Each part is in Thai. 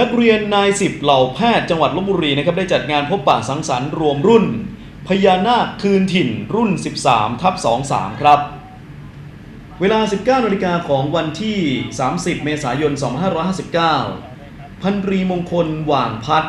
นักเรียนนายสิบเหล่าแพทย์จังหวัดลบบุรีนะครับได้จัดงานพบปะสังสรรค์รวมรุ่น พญานาคคืนถิ่นรุ่น 13ทับ23 ครับ เวลา 19นาฬิกาของวันที่ 30 เมษายน 2559 พันตรีมงคลหว่างพัด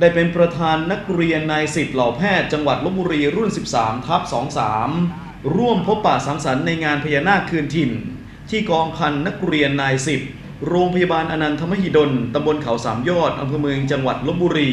ได้เป็นประธานนักเรียนนายสิบเหล่าแพทย์จังหวัดลบบุรีรุ่น 13ทับ23 ร่วมพบปะสังสรรค์ในงานพญานาคคืนถิ่น ที่กองพันนักเรียนนายสิบ โรงพยาบาลอนันทมหิดล ตำบลเขาสามยอด อำเภอเมืองจังหวัดลบบุรี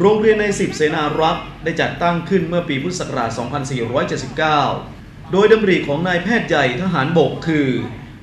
โรงเรียนในสิบเสนารักษ์ได้จัดตั้งขึ้นเมื่อปีพุทธศักราช 2479 โดยดำริของนายแพทย์ใหญ่ทหารบกคือ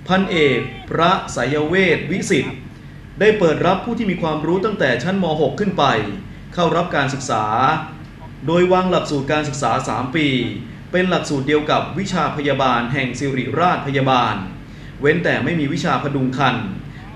พันเอกพระสายเวทวิสิทธิ์ ได้เปิดรับผู้ที่มีความรู้ตั้งแต่ชั้นม .6 ขึ้นไป เข้ารับการศึกษา โดยวางหลักสูตรการศึกษา 3 ปี เป็นหลักสูตรเดียวกับวิชาพยาบาลแห่งสิริราชพยาบาล เว้นแต่ไม่มีวิชาพดุงคัน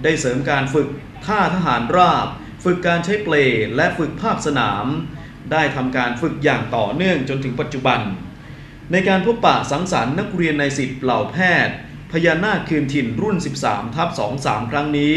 ได้เสริมการฝึกท่าทหารราบ ฝึกการใช้เปลและฝึกภาคสนาม ได้ทำการฝึกอย่างต่อเนื่องจนถึงปัจจุบัน ในการพบปะสังสรรค์นักเรียนในสิบเหล่าแพทย์ พญานาคคืนถิ่นรุ่น 13ทับ23 ครั้งนี้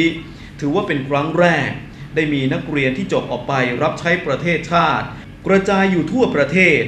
ถือว่าเป็นครั้งแรก ได้มีนักเรียนที่จบออกไปรับใช้ประเทศชาติ กระจายอยู่ทั่วประเทศ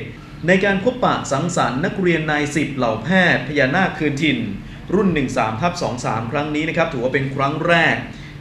ในการพบปะสังสรรค์นักเรียนนายสิบเหล่าแพทย์ พญานาคคืนถิ่น รุ่น 13ทับ23 ครั้งนี้นะครับถือว่าเป็นครั้งแรก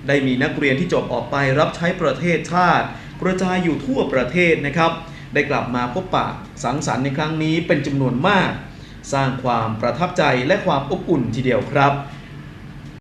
ได้มีนักเรียนที่จบออกไปรับใช้ประเทศชาติกระจายอยู่ทั่วประเทศนะครับ ได้กลับมาพบปะสังสรรค์ในครั้งนี้เป็นจำนวนมาก สร้างความประทับใจและความอบอุ่นทีเดียวครับ